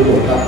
ธุบุตรครับ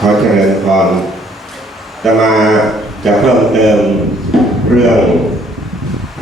ขอเจริญพรจะมาจะเพิ่มเติมเรื่อง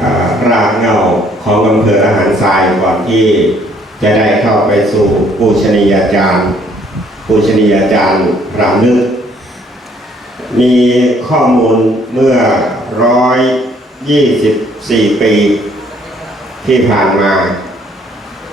อรากเหงาของอำเภออาหารทรายก่อนที่จะได้เข้าไปสู่ปูชนียาจารย์ปูชนียาจารย์รามนึก มีข้อมูลเมื่อร้อยยี่สิบสี่ปีที่ผ่านมา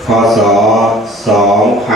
พศ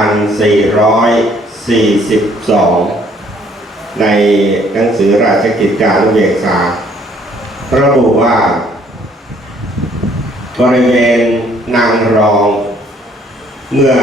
2442 ในหนังสือราชกิจจานุเบกษา ระบุว่า บริเวณนางรอง เมื่อ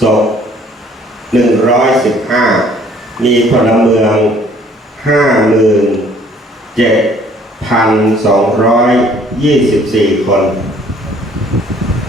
ศพ115 มีพลเมือง 57,224 คน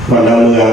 พลเมือง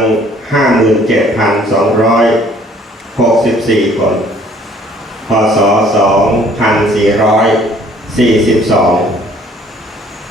57,264 คน พศ 2442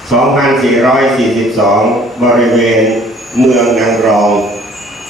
2442 บริเวณเมืองนางรอง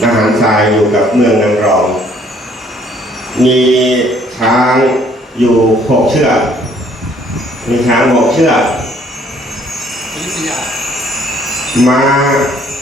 อาหารทรายอยู่กับเมืองนางรอง มีช้างอยู่หกเชือก มีช้างหกเชือก มา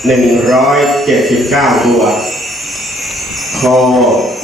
หนึ่งร้อยเจ็ดสิบเก้าตัวโค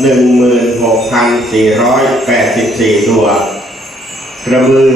หนึ่งหมื่นหกพันสี่ร้อยแปดสิบสี่ตัว กระบือ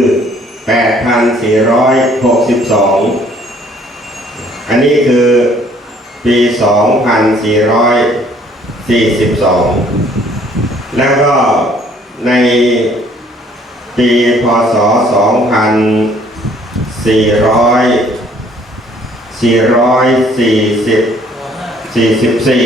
แปดพันสี่ร้อยหกสิบสองอันนี้คือปีสองพันสี่ร้อยสี่สิบสองแล้วก็ในปีพศสองพันสี่ร้อย สี่ร้อยสี่สิบสี่สิบสี่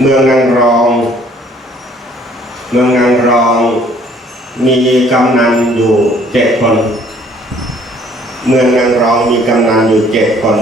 เมืองนางรอง เมืองนางรอง มีกำนันอยู่เจ็ดคน เมืองนางรองมีกำนันอยู่เจ็ดคน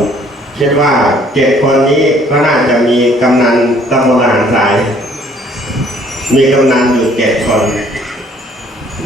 คิดว่าเจ็ดคนนี้ก็น่าจะมีกำนันตำบลอาหารสาย มีกำนันอยู่เจ็ดคน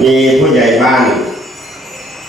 มีผู้ใหญ่บ้าน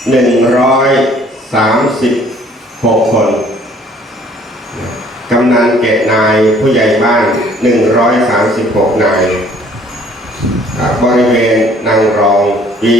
หนึ่งร้อยสามสิบ หกคนกำนันเกตนายผู้ใหญ่บ้านหนึ่งร้อยสามสิบหกนาย บริเวณนางรองปี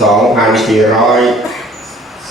สองพันสี่ร้อย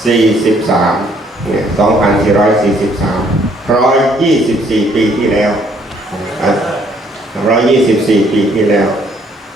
สี่สิบสามเนี่ยสองพันสี่ร้อยสี่สิบสามร้อยยี่สิบสี่ปีที่แล้วร้อยยี่สิบสี่ปีที่แล้ว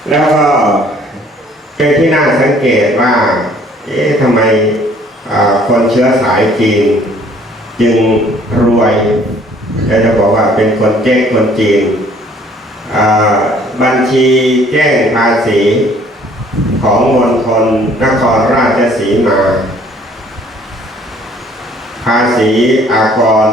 แล้วก็เป็นที่น่าสังเกตว่า เอ๊ะทำไม คนเชื้อสายจีน จึงรวยก็จะบอกว่าเป็นคนเจ๊กคนจีน บัญชีแจ้งภาษีของมณฑลนครราชสีมา ภาษีอากร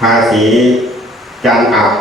ภาษีจันอับ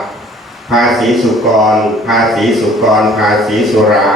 ภาษีสุกร ภาษีสุกร ภาษีสุรา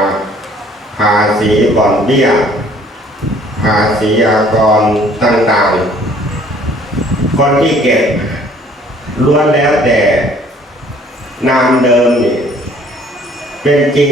ภาษีบ่อนเบี้ย ภาษีอากรต่างๆ คนที่เก็บล้วนแล้วแต่นามเดิมนี่เป็นจริง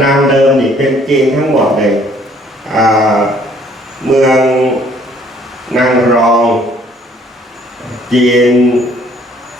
นามเดิมนี่เป็นจริงทั้งหมดเลยเมืองนางรอง จีน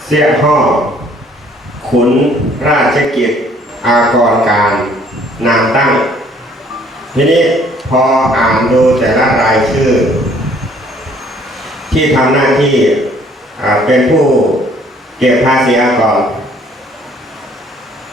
เสียห่อขุนราชกิจอากรการนามตั้งทีนี้ พออ่านดูแต่ละรายชื่อ ที่ทำหน้าที่เป็นผู้เก็บภาษีอากร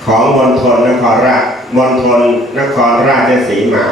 ของมณฑลนครราชมณฑลนครราชสีมา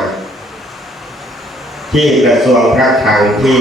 ที่กระทรวงพระคลังที่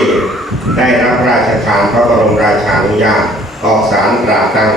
ได้รับราชทานพระบรมราชานุญาตออกสารตราตั้ง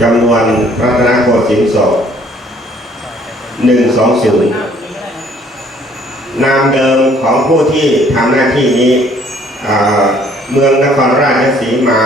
จำนวนรัตนโกสินทร์ศพหนึ่งสองศูนย์ นามเดิมของผู้ที่ทำหน้าที่นี้ เมืองนครราชสีมา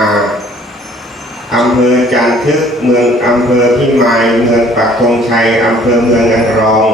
อำเภอจันทึก เมืองอำเภอพิมาย เมืองปักธงชัยอำเภอเมืองนางรอง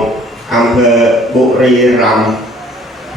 อำเภอบุรีรัมย์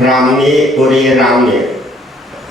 รำนี้บุรีรัมย์เนี่ย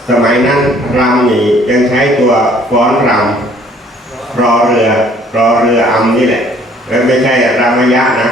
สมัยนั้นรำนี่ยังใช้ตัวฟ้อนรำรอเรือรอเรืออำนี่แหละไม่ใช่รามยะนะ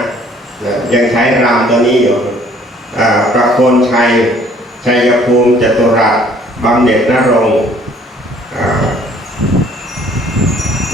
นะยังใช้รำตัวนี้อยู่ ประโคนชัย ชัยภูมิจตุรัสบำเหน็จนรง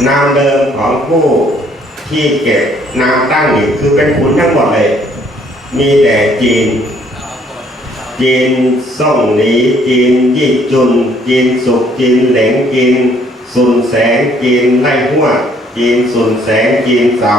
นามเดิมของผู้ที่เก็บนามตั้งนี่คือเป็นขุนทั้งหมดเลย มีแต่จีน จีนส่งหนีจีนยี่จุน จีนสุกจีนเหลงจีนสุนแสงจีนไล่หัวจีนสุนแสงจีนเสา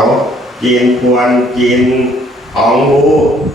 จีนพวนจีน อองบู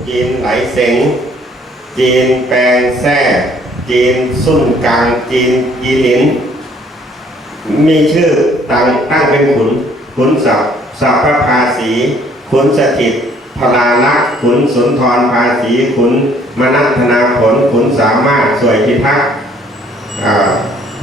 จีนไหลเสงจีนแปลงแท่จีนสุ่นกลางจีนยีหลิน มีชื่อตั้งตั้งเป็นขุน ขุนศักดิ์สัพพภาสีขุนสถิตพลาลักษ์ขุนสุนทรภาสีขุนมนัทนาผลขุนสามารถสวยพิทักษ์อ่า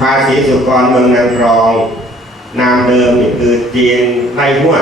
ภาษีสุกรเมืองนางรอง นามเดิมนี่คือจีนไล่หัว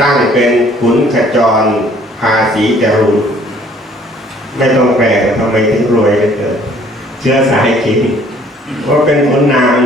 ตั้งเป็นขุนขจรภาษีจรุนไม่ต้องแปลทำไมถึงรวยเหลือเกินเชื้อสายจีนว่าเป็นขุนนาม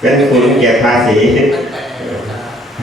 เป็นขุนเก็บภาษีตั้งแต่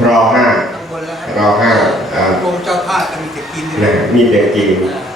รอห้าตำบลแล้วรอห้าอ่ากรมเจ้าท่าจะมีแต่กินนะมีแต่จีน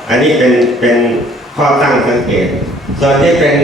อันนี้เป็นเป็นข้อตั้งสังเกตส่วนที่เป็น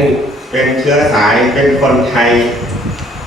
เป็นเชื้อสายเป็นคนไทย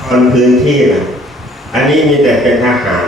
คนพื้นที่นะอันนี้มีแต่เป็นทหาร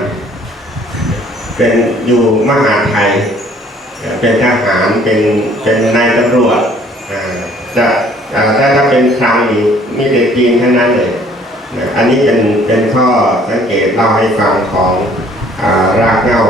เป็นอยู่มหาไทย เป็นทหารเป็นเป็นนายตำรวจจะอาถ้าถ้าเป็นคลังนี่มีแต่จีนทั้งนั้นเลยอันนี้เป็นเป็นข้อสังเกตเล่าให้ฟังของรากเหง้า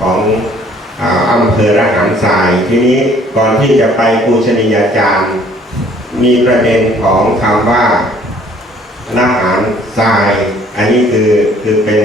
ของอำเภอระหารทราย ทีนี้ก่อนที่จะไปปูชนียาจารย์ มีประเด็นของคำว่าระหารทราย อันนี้คือคือเป็น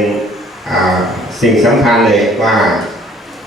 สิ่งสำคัญเลยว่า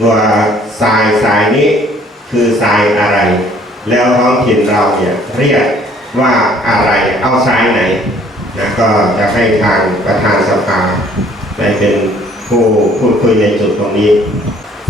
ตัวทรายทรายนี้คือทรายอะไร แล้วท้องถิ่นเราเนี่ยเรียกว่าอะไรเอาทรายไหนนะก็จะให้ทางประธานสภาได้เป็นผู้พูดคุยในจุดตรงนี้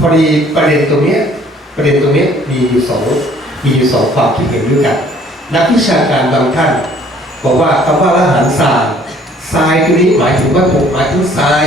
พอดีประเด็นตรงนี้ประเด็นตรงนี้มีอยู่สองมีอยู่สองความคิดเห็นด้วยกันนักวิชาการบางท่าน บอกว่าคำว่าละหันทรายทรายตัวนี้หมายถึงวัตถุหมายถึงทราย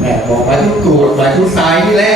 แต่บอกหมายถึงกรวดหมายถึงทรายนี่แหละ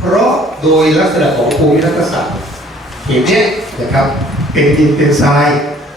เพราะโดยลักษณะของภูมิรัฐศาสตร์เห็นเนี้ยนะครับเป็นดินเป็นทราย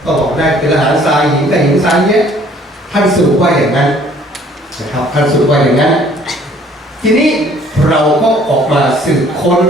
ก็บอกได้เป็นหันทรายหินกับหินทรายเนี้ยท่านสรุปว่าอย่างนั้นนะครับท่านสรุปว่าอย่างนั้น ทีนี้เราก็ออกมาสืบค้น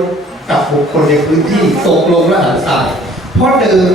กับบุคคลในพื้นที่ตกลงและอ่านสาย เพราะเดิม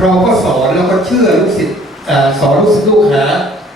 เราก็สอนแล้วก็เชื่อลูกศิษย์สอนลูกศิษย์ลูกหา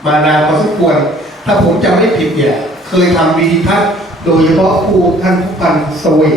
มานานพอสมควร ถ้าผมจำไม่ผิดเนี่ยเคยทำวิดีทัศน์โดยเฉพาะครูท่านผู้พันสเวย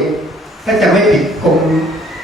ถ้าจะไม่ผิดกรม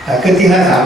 เอ่อนที่ห้าสาม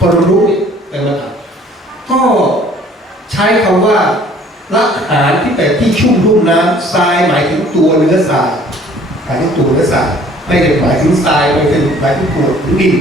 ปรรุเนี่เป็นมาทำก็ใช้คำว่าละหารที่แปลที่ชุ่มรุ่มน้ำทรายหมายถึงตัวเนื้อทรายหมายถึงตัวเนื้อทรายไม่ได้หมายถึงทรายไม่ได้หมายถึงตัวหรือดิน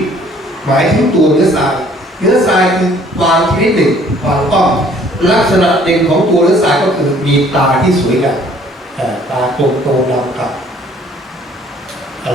หมายถึงตัวเนื้อทรายเนื้อทรายคือวางชนิดหนึ่งวางต้อม ลักษณะเด่นของตัวเนื้อทรายก็คือมีตาที่สวยงามตาโตโตดำครับ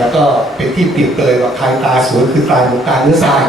แล้วก็เป็นที่เปรียบเปรยว่าใครตาสวยคือตาของตาเนื้อทราย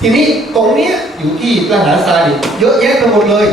ทีนี้ตรงเนี้ยอยู่ที่ละหารทรายเยอะแยะไปหมดเลย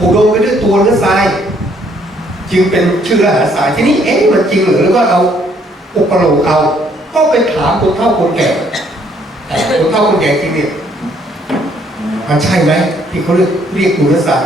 อุดมไปด้วยตัวเนื้อทราย จึงเป็นชื่อละหารทรายทีนี่เอ๊ะมันจริงหรือวก็เอาอุปโลกเอา ก็ไปถามคนเฒ่าคนแก่คนเฒ่าคนแก่จริงเนี่ย มันใช่ไหมที่เขาเรียกเรียกตัวเนื้อทราย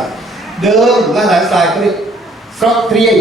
เดิมละหลารทรายเขาเรียกฟรอกเตรีย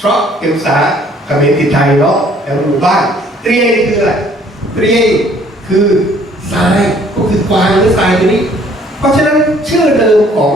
ฟรอกเป็นภาษาเขมรติดไทยเนาะแต่หมู่บ้านเตรียนี่คืออะไรเตรียคือทรายก็คือกวางหรือทรายตัวนี้ เพราะฉะนั้นชื่อเดิมของ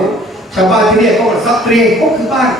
ชาวบ้านที่เนี่ยเขาบอกซับเตรียก็คือบ้าน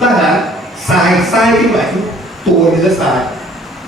ทหารทรายทรายที่หมายถึงตัวเนื้อทราย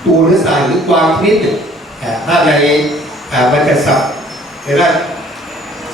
ตัวเนื้อทรายหรือกวางชนิดหนึ่งถ้าในอ่บรรกษัตริย์ในด้าน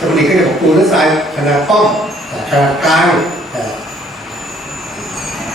สมเด็จก็จะบอกตัวเนื้อทรายขนาดป้อมอ่ขนาดกลางอ่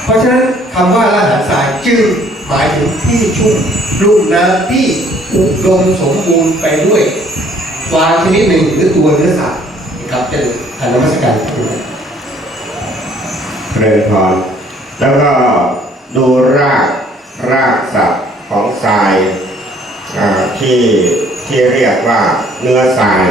เพราะฉะนั้นคำว่าละหารทรายจึงหมายถึงที่ชุ่มรุ่มน้ำที่อุดมสมบูรณ์ไปด้วยวางชนิดหนึ่งหรือตัวเนื้อสัตว์นะครับจะทานนมัสการครับเพลินพรแล้วก็ดูรากรากศัพท์ของทรายที่ที่เรียกว่าเนื้อทราย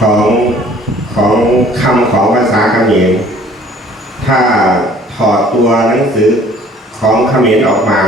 ของของคำของภาษาเขมรถ้าถอดตัวหนังสือของเขมรออกมา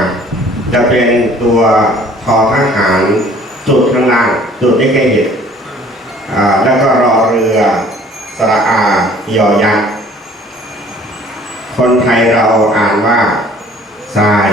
จะเป็นตัวทอทหารจุดข้างล่างจุดได้แค่เห็นแล้วก็รอเรือสระอายอยักษ์คนไทยเราอ่านว่าทราย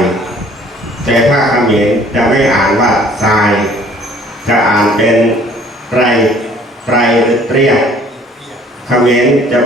แต่ถ้าเขมรจะไม่อ่านว่าทราย จะอ่านเป็นไร ไตรหรือเตรียเขมรจะ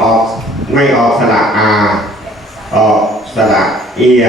ออกไม่ออกสระอา ออกสระเอีย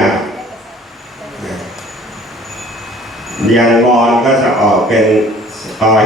เรียงมอนก็จะออกเป็นออย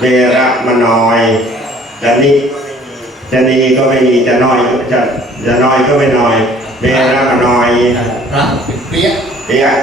เวระมนอยจะนิจะนีก็ไม่มีจะน้อยก็จะจะน้อยก็ไม่น้อยเวระมนอยพระเป็นเปรี้ยเปียะ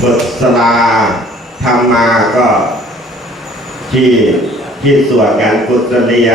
บุตรลาทำมาก็ ที่ที่สวดกันกุศเลีย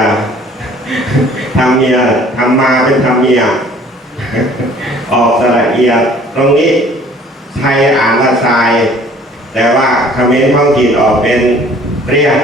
ทำเมียทำมาเป็นทำเมีย ออกสระเอียดตรงนี้ไทยอ่านว่าทราย แต่ว่าเขมรท้องถิ่นออกเป็นเรียก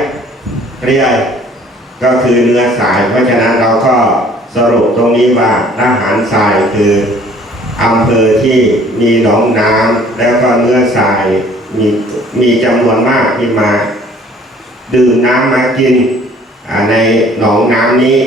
เรียกก็คือเนื้อสาย เพราะฉะนั้นเราก็สรุปตรงนี้ว่าทหารทรายคืออำเภอที่มีหนองน้ำแล้วก็เนื้อทรายมีมีจำนวนมากที่มา ดื่มน้ำมากินในหนองน้ำนี้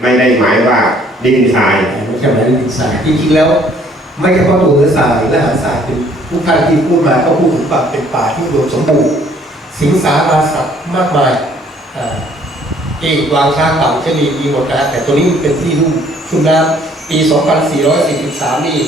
ไม่ได้หมายว่าดินทรายไม่ใช่หมายถึงสายจริงๆแล้ว ไม่เฉพาะตัวเนื้อสายและหางสายเป็นทุกท่านที่พูดมาก็พูดถึงป่าเป็นป่าที่อุดมสมบูรณ์สิงสาราสัตว์มากมายอ่าที่วางช้างต่ำชะนีมีหมดนะแต่ตัวนี้เป็นที่ลุ่มชุ่มน้ำปี 2443 นี่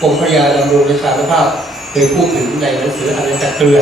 กรมพระยาดำรงประชานุภาพเคยพูดถึงในหนังสืออาณาจักรเกลือ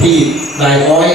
ที่นายน้อย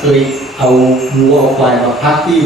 เคยเอาวัวเอาควายมาพักที่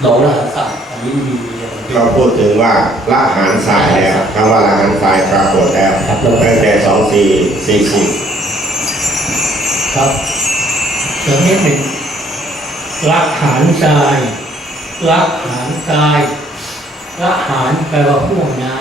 หนองละหารสัตว์อันนี้มีมีอะไรเราพูดถึงว่าละหารทรายแล้วคำว่าละหารทรายปรากฏแล้วครับตั้งแต่สองสี่สี่สิบครับเสริมนิดหนึ่งรักหารทรายรักหารทรายรักหารแปลว่าพ่วงน้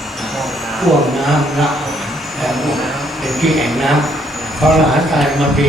ำพ่วงน้ำรักหารแปลว่าเป็นที่แห่งน้ำเพราะหารทรายมันมี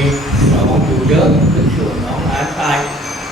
หนองอยู่เยอะขึ้นชื่อว่าหนองหารทราย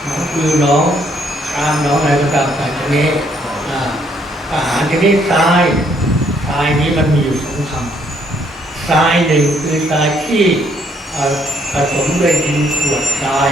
หนองคือหนองครามหนองอะไรก็ตามแต่ทีนี้อาหารทีนี้ทรายทรายนี้มันมีอยู่สองคำทรายหนึ่งคือทรายที่ผสมด้วยดินกรวดทราย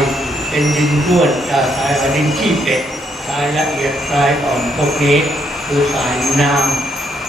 เป็นดินร่วนเอ่อทรายดินขี้เป็ดทรายละเอียดทรายอ่อนพวกนี้คือทรายน้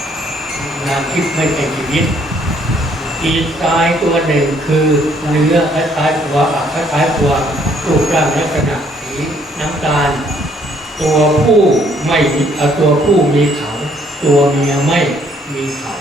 ำน้ำที่ไม่เป็นชีวิต อีกทรายตัวหนึ่งคือเนื้อคล้ายๆตัวอะคล้ายๆตัวรูปร่างลักษณะสีน้ำตาล ตัวผู้ไม่มีตัวผู้มีเขา ตัวเมียไม่มีเขา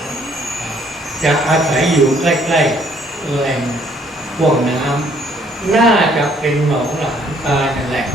จะอาศัยอยู่ใกล้ๆแหล่งพ่วงน้ำน่าจะเป็นหนองหลานตาแหละ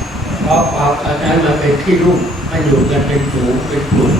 เพราะความอันนั้นมันเป็นที่รุ่มมันอยู่กันเป็นฝูงเป็นกลุ่ม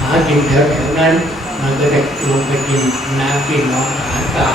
หากินแถวๆนั้น มันก็ได้ลงไปกินน้ำกินน้องอาหารตาย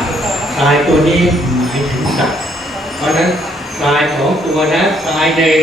ทรายตัวนี้หมายถึงสัตว์เพราะฉะนั้นทรายของตัวนะทรายหนึ่ง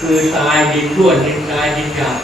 คือทรายดินร่วนดินทรายดินหยาบ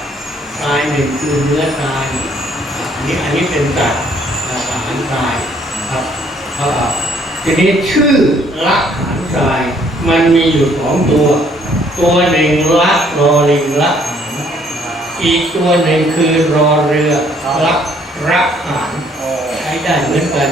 ทรายหนึ่งคือเนื้อทรายอันนี้อันนี้เป็นสัตว์อาหารทรายครับทีนี้ชื่อละหารทราย มันมีอยู่สองตัว ตัวหนึ่งละรอลิงละอีกตัวหนึ่งคือรอเรือละ ระหารใช้ได้เหมือนกัน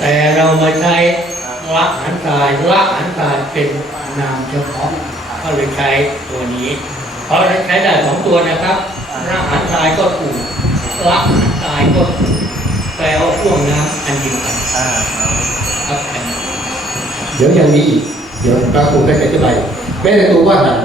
แต่เรามาใช้ละหารทรายละหารทรายเป็นนามเฉพาะก็เลยใช้ตัวนี้ เพราะใช้ได้สองตัวนะครับละหารทรายก็ถูกละหารทรายก็ถูกแปลว่าพ่วงน้ำอันเดียวกันครับเดี๋ยวยังมีอีกเดี๋ยวพระครูได้อธิบายแม้แต่ตัวว่าหาร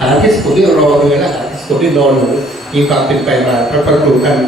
หารที่สะกดด้วยรอเรือและหารที่สะกดด้วยนอนหนูมีความเป็นไปมาพระพระครูท่าน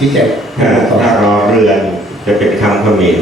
อ่าชี้แจงถ้าถ้ารอเรือนจะเป็นคำเขมร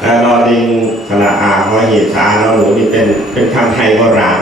แล้วรอดิงสระอาหอหีบสารอหนูนี่เป็นเป็นคำไทยโบราณ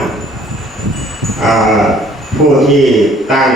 ผู้ที่ตั้ง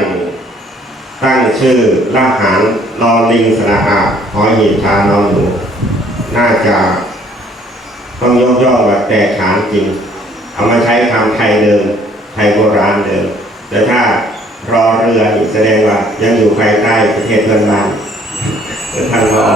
ตั้งชื่อละหารรอลิงสระอาหอหีบสารอหนูน่าจะต้องยกย่องแบบแต่ขานจริง เอามาใช้คำไทยเดิมไทยโบราณเดิมแต่ถ้า รอเรือนี่แสดงว่า ยังอยู่ภายใต้ประเทศเพื่อนบ้านท่านรอ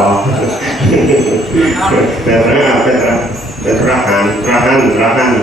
เป็นระเป็นระเป็นทหารทหารทหาร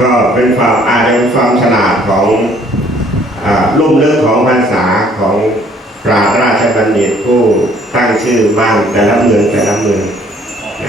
ก็เป็นความอาจจะเป็นความฉลาดของลุ่มเรื่องของภาษาของปราราชบัณฑิตผู้ตั้งชื่อบ้านแต่ละเมืองแต่ละเมือง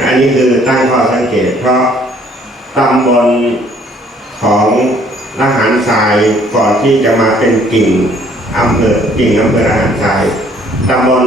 อันนี้คือตั้งข้อสังเกตเพราะตำบลของ ทหารทรายก่อนที่จะมาเป็นกิ่งอำเภอกิ่งอำเภอระหารทรายตำบล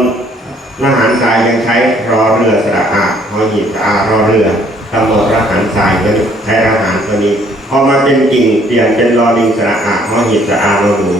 ระหารทรายยังใช้รอเรือสระอาหอหีบอารอเรือตำบลระหารทรายตัวนี้ใช้ระหารตัวนี้พอมาเป็นกิ่งเปลี่ยนเป็นรอลิงสระอาหอหีบสระอารอหนู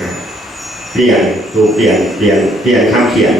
นะเปลี่ยนถูกเปลี่ยนเปลี่ยนเปลี่ยนคำเขียน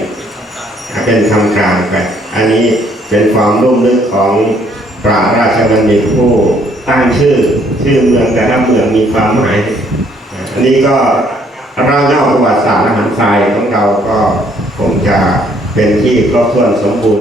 เป็นคำกลางไปอันนี้เป็นความรุ่มลึกของปราราชบัณฑิตผู้ตั้งชื่อ ชื่อเมืองแต่ละเมืองมีความหมาย อันนี้ก็เล่าเล่าประวัติศาสตร์อาหารทรายของเราก็คงจะเป็นที่ครอบถ้วนสมบูรณ์